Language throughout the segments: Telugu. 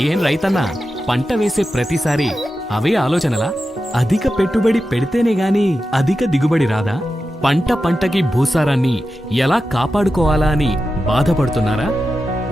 ఏం రైతన్నా పంట వేసే ప్రతిసారి అవే ఆలోచనలా? అధిక పెట్టుబడి పెడితేనే గాని అధిక దిగుబడి రాదా? పంట పంటకి భూసారాన్ని ఎలా కాపాడుకోవాలా అని బాధపడుతున్నారా?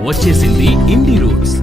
వచ్చేసింది ఇండి రూట్స్.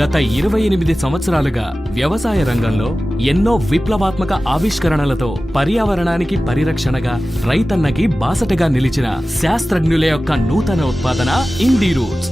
గత ఇరవై ఎనిమిది సంవత్సరాలుగా వ్యవసాయ రంగంలో ఎన్నో విప్లవాత్మక ఆవిష్కరణలతో పర్యావరణానికి పరిరక్షణగా రైతన్నకి బాసటగా నిలిచిన శాస్త్రజ్ఞుల యొక్క నూతన ఉత్పాదన ఇండి రూట్స్.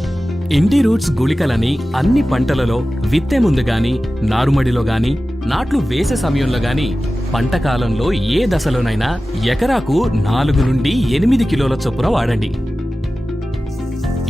ఇండి రూట్స్ గుళికలని అన్ని పంటలలో విత్తే ముందు గాని నారుమడిలో గాని నాట్లు వేసే సమయంలో గాని పంట కాలంలో ఏ దశలోనైనా ఎకరాకు నాలుగు నుండి ఎనిమిది కిలోల చొప్పున వాడండి.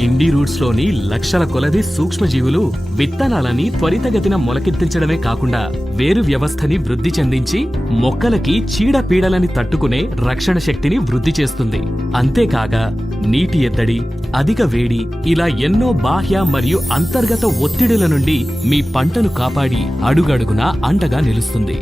ఇండి రూట్స్లోని లక్షల కొలది సూక్ష్మజీవులు విత్తనాలని త్వరితగతిన మొలకెత్తించడమే కాకుండా వేరు వ్యవస్థని వృద్ధి చెందించి మొక్కలకి చీడపీడలని తట్టుకునే రక్షణ శక్తిని వృద్ధి చేస్తుంది. అంతేకాగా నీటి ఎద్దడి అధిక వేడి ఇలా ఎన్నో బాహ్య మరియు అంతర్గత ఒత్తిడుల నుండి మీ పంటను కాపాడి అడుగడుగునా అండగా నిలుస్తుంది.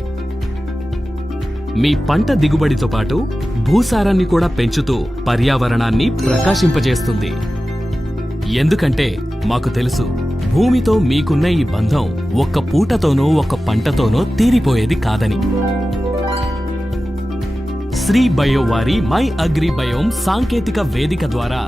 మీ పంట దిగుబడితో పాటు భూసారాన్ని కూడా పెంచుతూ పర్యావరణాన్ని ప్రకాశింపజేస్తుంది. ఎందుకంటే మాకు తెలుసు భూమితో మీకున్న ఈ బంధం ఒక్క పూటతోనో ఒక్క పంటతోనో తీరిపోయేది కాదని. శ్రీ బయో వారి మై అగ్రి బయోమ్ సాంకేతిక వేదిక ద్వారా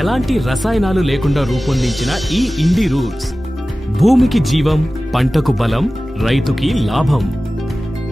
ఎలాంటి రసాయనాలు లేకుండా రూపొందించిన ఈ ఇండి రూట్స్ భూమికి జీవం పంటకు బలం రైతుకి లాభం.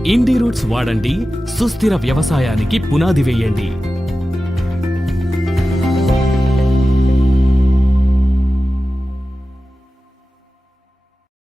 ఇండి రూట్స్ వాడండి సుస్థిర వ్యవసాయానికి పునాది వేయండి.